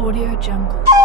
Audio Jungle.